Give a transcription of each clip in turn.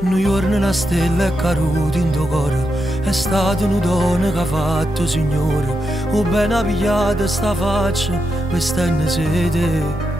Un giorno una stella è caduta in tuo cuore È stata una donna che ha fatto signore O ben pigliata sta faccia Questa è una sede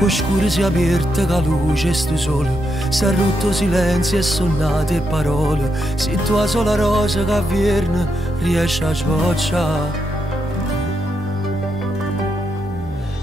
Oscura si è aperta che luce e sto sole. Si è rotto silenzio e suonate parole. Se tua sola rosa che viene riesce a sbocciare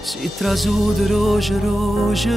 Si trasuda roce roce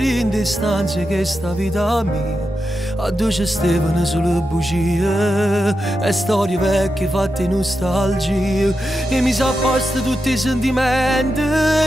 in distanze che sta vita mia a dove stevano sulle bugie e storie vecchie fatte nostalgia e mi sa posto tutti i sentimenti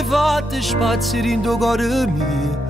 fatte spazio in tuo cuore mio.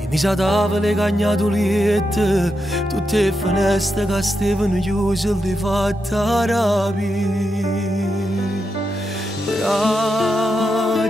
E mi sa tavole cagnatoliette tutte le finestre che stevano chiuse di fatta rabbia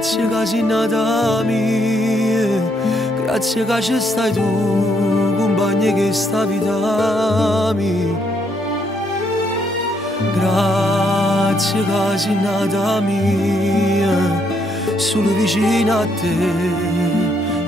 Grazie che mia, grazie che ci stai tu, compagna che sta vita mia. Grazie che mia, solo vicino a te,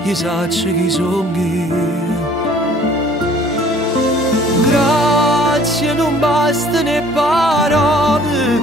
io saccio chi sono. Grazie non basta ne parole,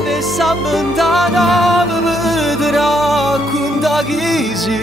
حسابından avıdır akunda gizi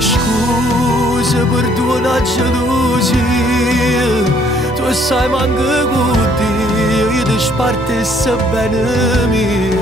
Şkuze bırduna celuzi Tu sai mangă gudi E desparte să benimi.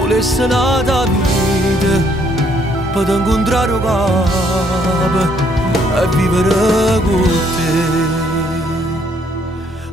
Pule să nada vide Pădângundra rogabă A vivere cu tine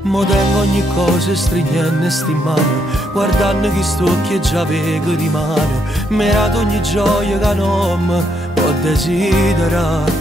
Mo tengo ogni cosa stringendo e stimando Guardando chi sto che già vedo rimane Merato ogni gioia che non può desiderare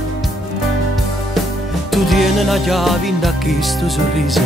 Tu tieni una chiave in da questo sorriso.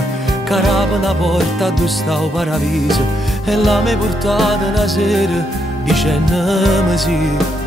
Carava una porta dove sta il paradiso E la mi portata una sera dicendo sì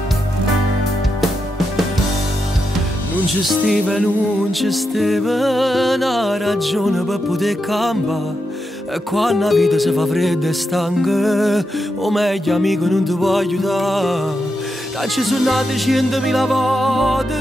Non ci stava, non ci stava una ragione per poter cambiare. E quando la vita si fa fredda e stanca, o meglio amico non ti può aiutare. Da ci sono nate centomila volte,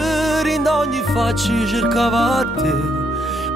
in ogni faccia cercava te.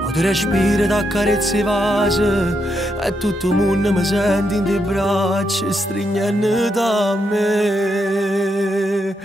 Ma ti respiri da carezze vase, e tutto il mondo mi sente in te braccia, stringendo da me.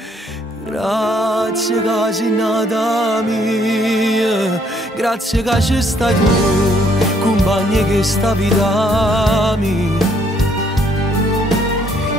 Grazie che sei nata mia, grazie che ci stai tu, compagni che sta vita mia.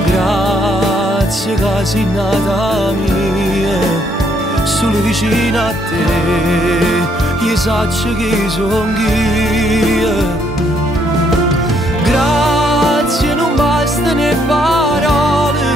Grazie che sei nata mia, solo vicino a te, io saccio che sono io. Grazie non basta ne parole,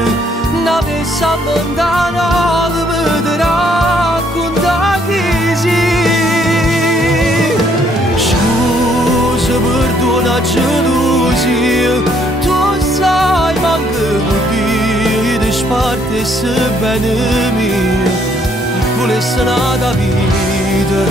n'avesse abbandonato Brasil Tu sai mangi Dispartesse bene mia Volesse nada vita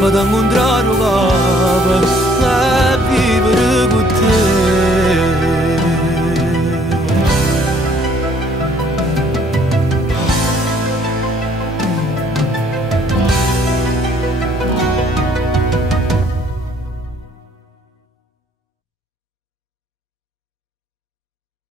Ma da mondrare lava E vivere con te